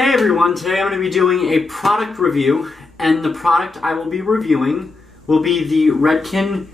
Hey everyone, today I'm going to be doing a product review and the product I will be reviewing will be the Redken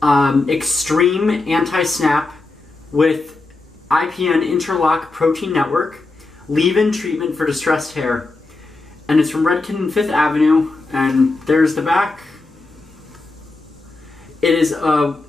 um, Extreme Anti-Snap with IPN Interlock Protein Network leave-in treatment for distressed hair. And it's from Redken 5th Avenue and there's the back. It is a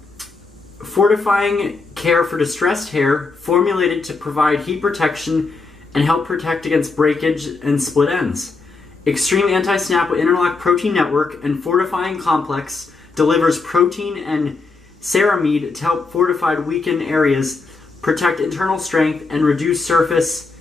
fortifying care for distressed hair formulated to provide heat protection and help protect against breakage and split ends. Extreme Anti-Snap Interlock Protein Network and Fortifying Complex delivers protein and ceramide to help fortify weakened areas, protect internal strength, and reduce surface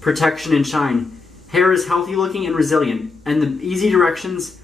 protection and shine. Hair is healthy looking and resilient, and the easy directions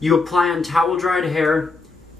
you apply on towel dried hair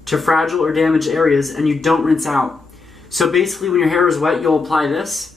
to fragile or damaged areas and you don't rinse out. So basically when your hair is wet, you'll apply this.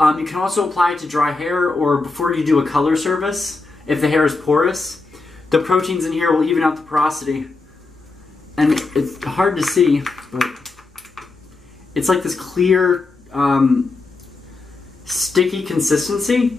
Um, you can also apply it to dry hair or before you do a color service if the hair is porous. The proteins in here will even out the porosity. And it's hard to see, but it's like this clear, um, sticky consistency.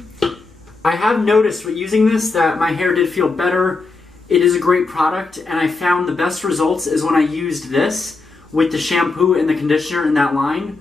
I have noticed with using this that my hair did feel better. It is a great product, and I found the best results is when I used this with the shampoo and the conditioner in that line.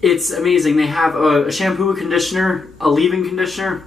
It's amazing. They have a, a shampoo, a conditioner, a leave-in conditioner,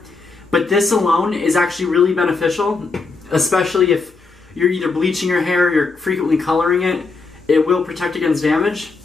but this alone is actually really beneficial, especially if you're either bleaching your hair, you're frequently coloring it. It will protect against damage.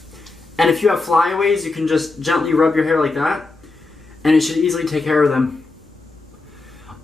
And if you have flyaways, you can just gently rub your hair like that, and it should easily take care of them.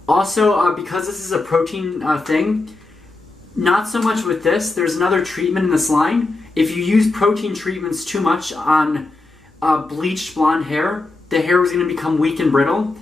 Also, uh, because this is a protein uh, thing, not so much with this. There's another treatment in this line. If you use protein treatments too much on uh, bleached blonde hair, the hair was going to become weak and brittle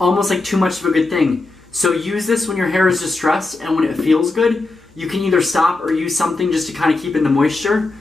almost like too much of a good thing. So use this when your hair is distressed and when it feels good. You can either stop or use something just to kind of keep in the moisture.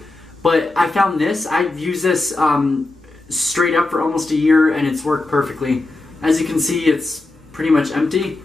But I found this, I've used this um, straight up for almost a year and it's worked perfectly. As you can see, it's pretty much empty.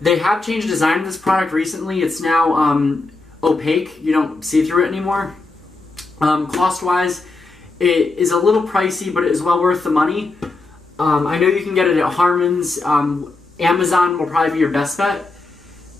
They have changed design of this product recently. It's now um, opaque. You don't see through it anymore. Um, Cost-wise, it is a little pricey, but it is well worth the money. Um, I know you can get it at Harmon's. Um, Amazon will probably be your best bet,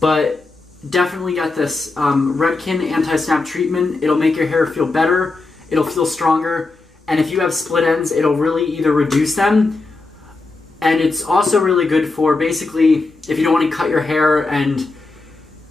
but definitely get this um, Redken anti-snap treatment. It'll make your hair feel better. It'll feel stronger. And if you have split ends, it'll really either reduce them. And it's also really good for basically if you don't want to cut your hair and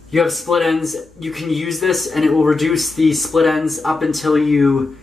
you have split ends, you can use this and it will reduce the split ends up until you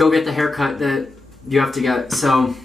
go get the haircut that you have to get. So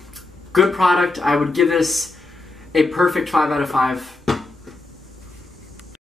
good product. I would give this a perfect 5 out of 5.